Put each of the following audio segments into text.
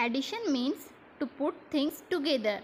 Addition means to put things together,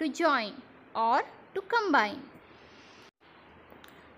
to join or to combine.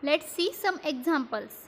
Let's see some examples.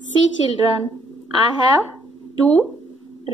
See children, I have two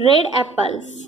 red apples.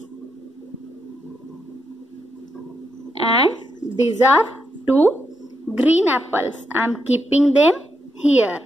And these are two green apples. I am keeping them here.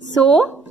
So,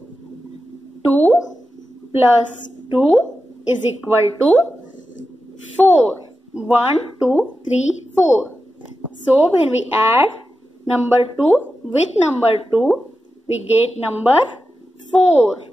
2 plus 2 is equal to 4. 1, 2, 3, 4. So, when we add number 2 with number 2, we get number 4.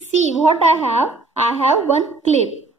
See what I have. I have one clip.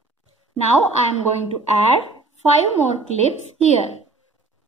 Now I am going to add 5 more clips here.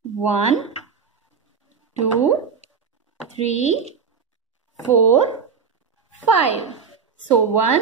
1, 2, 3, 4, 5. So 1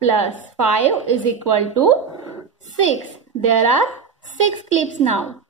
plus 5 is equal to 6. There are 6 clips now.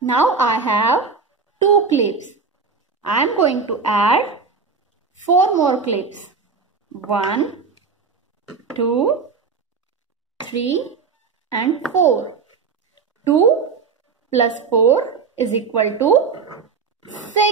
Now I have 2 clips. I am going to add 4 more clips. 1, 2, 3 and 4. 2 plus 4 is equal to 6.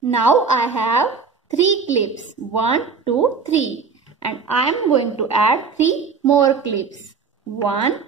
Now I have 3 clips. 1, 2, 3. And I am going to add 3 more clips. 1,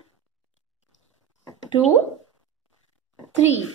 2, 3.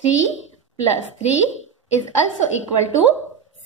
3 plus 3 is also equal to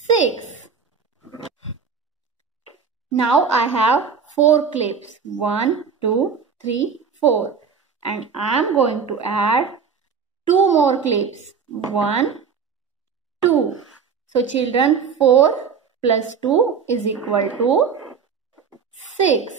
6. Now I have 4 clips. 1, 2, 3, 4 and I am going to add two more clips. One, two. So children 4 plus 2 is equal to 6.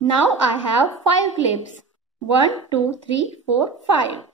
Now I have 5 clips. 1, 2, 3, 4, 5.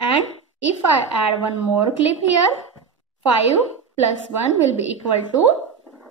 And if I add one more clip here, 5 plus 1 will be equal to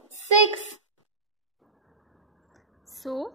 6. So,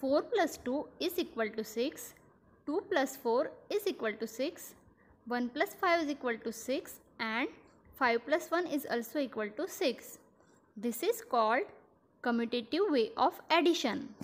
4 plus 2 is equal to 6, 2 plus 4 is equal to 6, 1 plus 5 is equal to 6 and 5 plus 1 is also equal to 6. This is called commutative way of addition.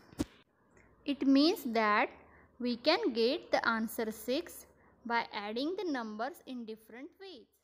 It means that we can get the answer 6 by adding the numbers in different ways.